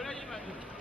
Essaye le match. Essaye-le.